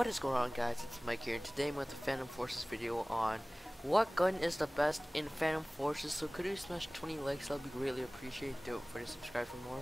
What is going on guys, it's Mike here and today I'm with the Phantom Forces video on what gun is the best in Phantom Forces. So could you smash 20 likes, that would be greatly appreciated. Don't forget to subscribe for more.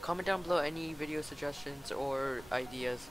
Comment down below any video suggestions or ideas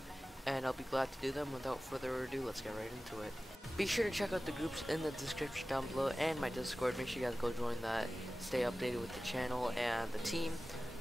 and I'll be glad to do them. Without further ado, let's get right into it. Be sure to check out the groups in the description down below and my Discord. Make sure you guys go join that. Stay updated with the channel and the team.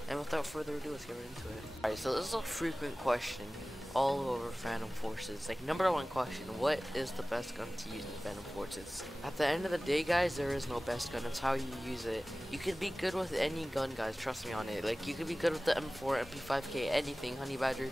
And without further ado, let's get right into it. Alright, so this is a frequent question all over Phantom Forces. Like, number one question, what is the best gun to use in Phantom Forces? At the end of the day, guys, there is no best gun. It's how you use it. You could be good with any gun, guys. Trust me on it. Like, you could be good with the M4, MP5K, anything, Honey Badger,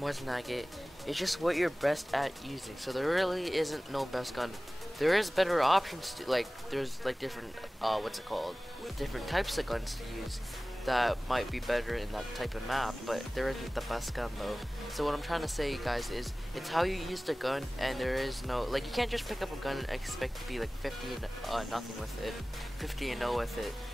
Mosin Nugget. It's just what you're best at using. So there really isn't no best gun. There is better options to, like, there's, like, different, uh, what's it called? Different types of guns to use that might be better in that type of map, but there isn't the best gun though. So what I'm trying to say, guys, is it's how you use the gun, and there is no like you can't just pick up a gun and expect to be like 50 and uh, nothing with it, 50 and 0 with it.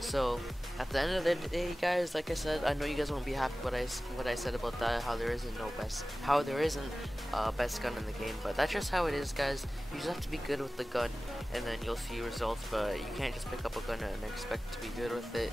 So at the end of the day, guys, like I said, I know you guys won't be happy what I what I said about that, how there isn't no best, how there isn't uh, best gun in the game, but that's just how it is, guys. You just have to be good with the gun, and then you'll see results. But you can't just pick up a gun and expect to be good with it.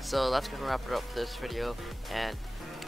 So that's gonna wrap it up for this video, and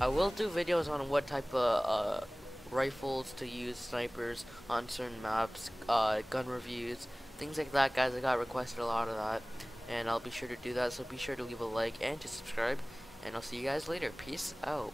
I will do videos on what type of uh, rifles to use, snipers on certain maps, uh, gun reviews, things like that, guys. I got requested a lot of that and I'll be sure to do that so be sure to leave a like and to subscribe and I'll see you guys later peace out